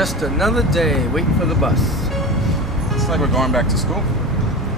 Just another day waiting for the bus. It's like we're going back to school.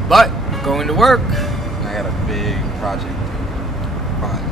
But going to work. I got a big project. Fun.